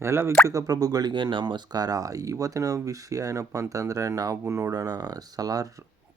ಎಲ್ಲ ವೀಕ್ಷಕ ಪ್ರಭುಗಳಿಗೆ ನಮಸ್ಕಾರ. ಇವತ್ತಿನ ವಿಷಯ ಏನಪ್ಪ ಅಂತಂದರೆ ನಾವು ನೋಡೋಣ ಸಲಾರ್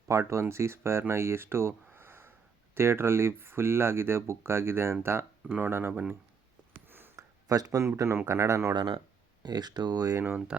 ಪಾರ್ಟ್ ಒನ್ ಸಿ ಸ್ಪೈರ್ನ ಎಷ್ಟು ಥಿಯೇಟ್ರಲ್ಲಿ ಫುಲ್ ಆಗಿದೆ, ಬುಕ್ ಆಗಿದೆ ಅಂತ ನೋಡೋಣ ಬನ್ನಿ. ಫಸ್ಟ್ ಬಂದ್ಬಿಟ್ಟು ನಮ್ಮ ಕನ್ನಡ ನೋಡೋಣ. ಎಷ್ಟು, ಏನು ಅಂತ.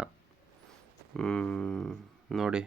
ನೋಡಿ.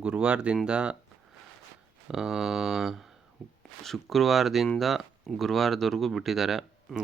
ಗುರುವಾರದಿಂದ ಶುಕ್ರವಾರದಿಂದ ಗುರುವಾರದವರೆಗೂ ಬಿಟ್ಟಿದ್ದಾರೆ.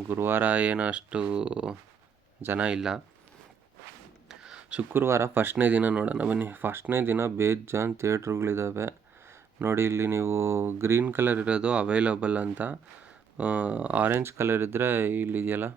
ಗುರುವಾರ ಏನಷ್ಟು ಜನ ಇಲ್ಲ. ಶುಕ್ರವಾರ ಫಸ್ಟ್ನೇ ದಿನ ನೋಡೋಣ ಬನ್ನಿ. ಫಸ್ಟ್ನೇ ದಿನ ಬೇಜಾನ್ ಥಿಯೇಟ್ರುಗಳಿದ್ದಾವೆ ನೋಡಿ, ಇಲ್ಲಿ ನೀವು ಗ್ರೀನ್ ಕಲರ್ ಇರೋದು ಅವೈಲಬಲ್ ಅಂತ. ಆರೆಂಜ್ ಕಲರ್ ಇದ್ದರೆ ಇಲ್ಲಿದೆಯಲ್ಲ?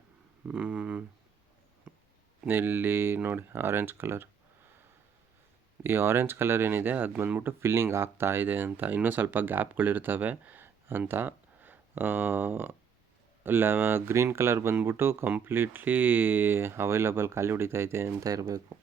ಇಲ್ಲಿ ನೋಡಿ ಆರೆಂಜ್ ಕಲರ್. ಈ ಆರೆಂಜ್ ಕಲರ್ ಏನಿದೆ, ಅದು ಬಂದ್ಬಿಟ್ಟು ಫಿಲ್ಲಿಂಗ್ ಆಗ್ತಾ ಇದೆ ಅಂತ. ಇನ್ನೂ ಸ್ವಲ್ಪ ಗ್ಯಾಪ್ಗಳಿರ್ತವೆ ಅಂತ. ಗ್ರೀನ್ ಕಲರ್ ಬಂದ್ಬಿಟ್ಟು ಕಂಪ್ಲೀಟ್ಲಿ ಅವೈಲಬಲ್ ಖಾಲಿ ಹೊಡಿತೈತೆ ಅಂತ ಇರಬೇಕು.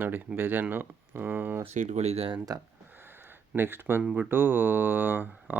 ನೋಡಿ, ಬೇಜಾನು ಸೀಟ್ಗಳಿದೆ ಅಂತ. ನೆಕ್ಸ್ಟ್ ಬಂದ್ಬಿಟ್ಟು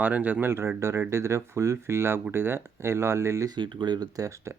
ಆರೆಂಜ್ ಆದಮೇಲೆ ರೆಡ್ ರೆಡ್ ಇದ್ದರೆ ಫುಲ್ ಫಿಲ್ ಆಗಿಬಿಟ್ಟಿದೆ. ಎಲ್ಲೋ ಅಲ್ಲಿ ಸೀಟ್ಗಳಿರುತ್ತೆ ಅಷ್ಟೇ.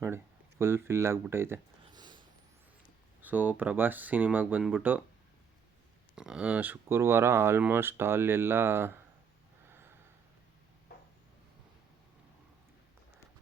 ನೋಡಿ ಫುಲ್ ಫಿಲ್ ಆಗಿಬಿಟ್ಟೈತೆ. ಸೊ ಪ್ರಭಾಸ್ ಸಿನಿಮಾಗೆ ಬಂದ್ಬಿಟ್ಟು ಶುಕ್ರವಾರ ಆಲ್ಮೋಸ್ಟ್ ಆಲ್ ಎಲ್ಲ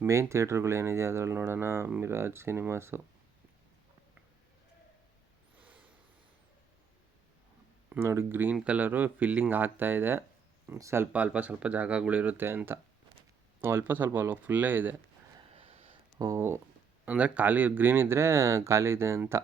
ಮೇನ್ ಥಿಯೇಟ್ರ್ಗಳು ಏನಿದೆ ಅದರಲ್ಲಿ ನೋಡೋಣ ಮಿರಾಜ್ ಸಿನಿಮಾಸು ನೋಡಿ ಗ್ರೀನ್ ಕಲರು ಫಿಲ್ಲಿಂಗ್ ಆಗ್ತಾ ಇದೆ. ಸ್ವಲ್ಪ ಅಲ್ಪ ಸ್ವಲ್ಪ ಜಾಗಗಳಿರುತ್ತೆ ಅಂತ. ಅಲ್ಪ ಸ್ವಲ್ಪ ಅಲ್ವ ಫುಲ್ಲೇ ಇದೆ. ಓ, ಅಂದರೆ ಖಾಲಿ ಗ್ರೀನ್ ಇದ್ದರೆ ಖಾಲಿ ಇದೆ ಅಂತ.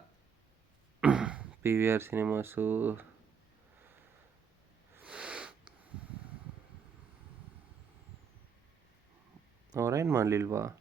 ಪಿ ವಿ ಆರ್ ಸಿನಿಮಾಸು ಅವ್ರೇನು ಮಾಡಲಿಲ್ವಾ?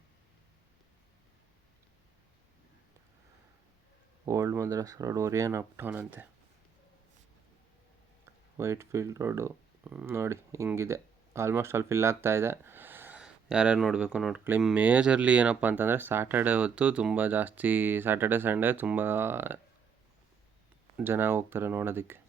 Old Madras Road Orion uptown ಅಂತೆ? ವೈಟ್ ಫೀಲ್ಡ್ ರೋಡು ನೋಡಿ ಹಿಂಗಿದೆ. ಆಲ್ಮೋಸ್ಟ್ ಅಲ್ಲಿ ಫಿಲ್ ಆಗ್ತಾ ಇದೆ. ಯಾರ್ಯಾರು ನೋಡಬೇಕು ನೋಡ್ಕೊಳ್ಳಿ. ಮೇಜರ್ಲಿ ಏನಪ್ಪ ಅಂತಂದರೆ ಸ್ಯಾಟರ್ಡೆ ಹೊತ್ತು ತುಂಬ ಜಾಸ್ತಿ ಸ್ಯಾಟರ್ಡೆ ಸಂಡೇ ತುಂಬ ಜನ ಹೋಗ್ತಾರೆ ನೋಡೋದಕ್ಕೆ.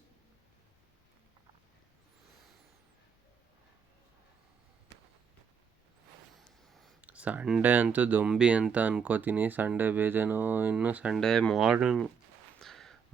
ಸಂಡೇ ಅಂತೂ ದೊಂಬಿ ಅಂತ ಅನ್ಕೋತೀನಿ. ಸಂಡೇ ಬೇಜಾನು, ಇನ್ನು ಸಂಡೇ ಮಾರ್ನಿಂಗ್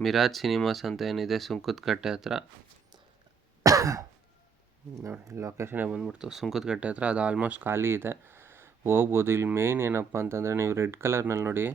ಮಿರಾಜ್ ಸಿನಿಮಾಸ್ ಅಂತ ಏನಿದೆ ಸುಂಕದಕಟ್ಟೆ ಹತ್ರ. ನೋಡಿ ಲೊಕೇಶನೇ ಬಂದ್ಬಿಡ್ತು. ಸುಂಕದಕಟ್ಟೆ ಹತ್ರ, ಅದು ಆಲ್ಮೋಸ್ಟ್ ಖಾಲಿ ಇದೆ. ಹೋಗ್ಬೋದು. ಇಲ್ಲಿ ಮೇಯ್ನ್ ಏನಪ್ಪ ಅಂತಂದರೆ, ನೀವು ರೆಡ್ ಕಲರ್ನಲ್ಲಿ ನೋಡಿ,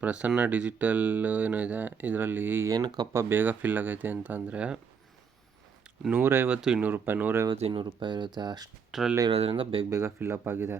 ಪ್ರಸನ್ನ ಡಿಜಿಟಲ್ ಏನೋ ಇದೆ. ಇದರಲ್ಲಿ ಏನಕ್ಕಪ್ಪ ಬೇಗ ಫಿಲ್ ಆಗೈತೆ ಅಂತಂದರೆ, ನೂರೈವತ್ತು, ಇನ್ನೂರು ರೂಪಾಯಿ, ನೂರೈವತ್ತು, ಇನ್ನೂರು ರೂಪಾಯಿ ಇರುತ್ತೆ. ಅಷ್ಟರಲ್ಲೇ ಇರೋದ್ರಿಂದ ಬೇಗ ಬೇಗ ಫಿಲ್ಲಪ್ ಆಗಿದೆ.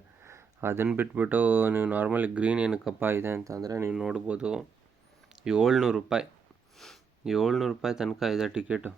ಅದನ್ನು ಬಿಟ್ಬಿಟ್ಟು ನೀವು ನಾರ್ಮಲಿ ಗ್ರೀನ್ ಏನಕ್ಕಪ್ಪ ಇದೆ ಅಂತಂದರೆ ನೀವು ನೋಡ್ಬೋದು. ಏಳ್ನೂರು ರೂಪಾಯಿ. ಏಳ್ನೂರು ರೂಪಾಯಿ ತನಕ ಇದೆ ಟಿಕೆಟು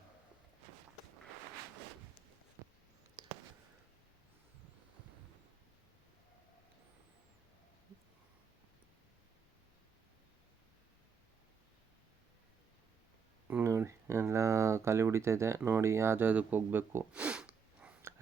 ನೋಡಿ, ಎಲ್ಲ ಖಾಲಿ ಇದೆ. ನೋಡಿ, ಯಾವ್ದ್ಯಾವ್ದಕ್ಕೆ ಹೋಗಬೇಕು?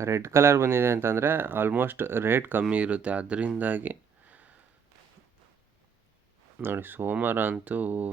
ರೆಡ್ ಕಲರ್ ಬಂದಿದೆ ಅಂತಂದರೆ ಆಲ್ಮೋಸ್ಟ್ ರೇಟ್ ಕಮ್ಮಿ ಇರುತ್ತೆ. ಅದರಿಂದಾಗಿ ನೋಡಿ, ಸೋಮವಾರ ಅಂತೂ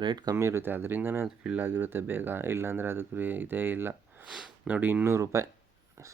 ರೇಟ್ ಕಮ್ಮಿ ಇರುತ್ತೆ. ಅದರಿಂದನೇ ಅದು ಫಿಲ್ ಆಗಿರುತ್ತೆ ಬೇಗ. ಇಲ್ಲಾಂದರೆ ಅದಕ್ಕೆ ರೀ- ಇದೇ ಇಲ್ಲ. ನೋಡಿ, ಇನ್ನೂರು ರೂಪಾಯಿ.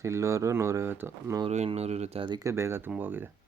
ಸಿಲ್ವರು ನೂರೈವತ್ತು. ನೂರು, ಇನ್ನೂರು ಇರುತ್ತೆ. ಅದಕ್ಕೆ ಬೇಗ ತುಂಬ ಹೋಗಿದೆ.